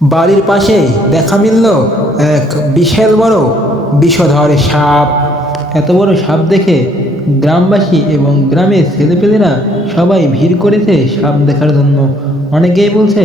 বাড়ির পাশে দেখা মিলল এক বিশাল বড় বিষধর সাপ। এত বড় সাপ দেখে গ্রামবাসী এবং গ্রামের ছেলেপেলেরা সবাই ভিড় করেছে সাপ দেখার জন্য। অনেকেই বলছে,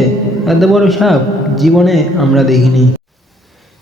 এত বড় সাপ জীবনে আমরা দেখিনি।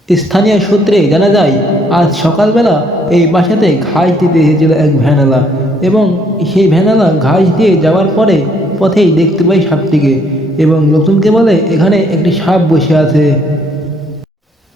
স্থানীয় সূত্রে জানা যায় আজ সকালবেলা এই বাসাতে ঘাস দিতে এসেছিল এক ভ্যানালা এবং সেই ভ্যানালা ঘাস দিয়ে যাওয়ার পরে পথেই দেখতে পাই সাপটিকে এবং লোকজনকে বলে, এখানে একটি সাপ বসে আছে।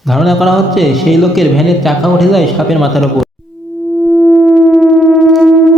ধারণা করা হচ্ছে সেই লোকের ভ্যানের চাকা উঠে যায় সাপের মাথার ওপর।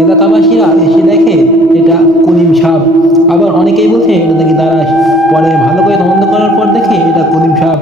এলাকাবাসীরা এসে দেখে এটা কলিম সাপ। আবার অনেকেই বলছে, এটা দেখি দাঁড়াস পরে ভালো করে তদন্ত করার পর দেখে এটা কলিম সাপ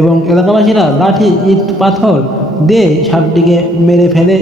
এবং এলাকাবাসীরা লাঠি, ইট, পাথর দিয়ে সাপটিকে মেরে ফেলে।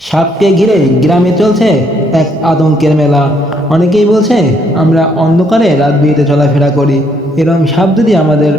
সাপকে ঘিরে গ্রামে চলছে এক আতঙ্কের মেলা। অনেকেই বলছে, আমরা অন্ধকারে রাত বিয়েতে চলাফেরা করি। এরকম সাপ যদি আমাদের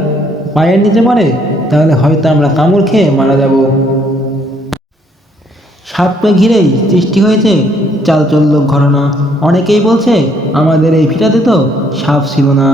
পায়ের নিচে পড়ে, তাহলে হয়তো আমরা কামড় খেয়ে মারা যাব। সাপকে ঘিরেই সৃষ্টি হয়েছে চালচল্য ঘটনা। অনেকেই বলছে, আমাদের এই ফিটাতে তো সাপ ছিল না।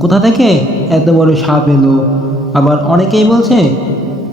কোথা থেকে এত বড় সাপ এলো? আবার অনেকেই বলছে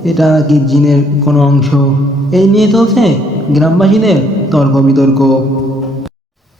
এটা কি জিনের কোনো অংশ? এই নিয়ে চলছে গ্রামবাসীদের তর্ক বিতর্ক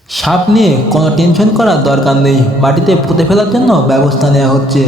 সাপ নিয়ে কোনো টেনশন করার দরকার নেই, মাটিতে পুঁতে ফেলার জন্য ব্যবস্থা নেওয়া হচ্ছে।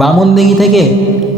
বামনদিঘি থেকে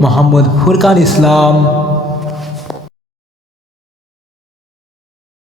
মোহাম্মদ ফুরকান ইসলাম।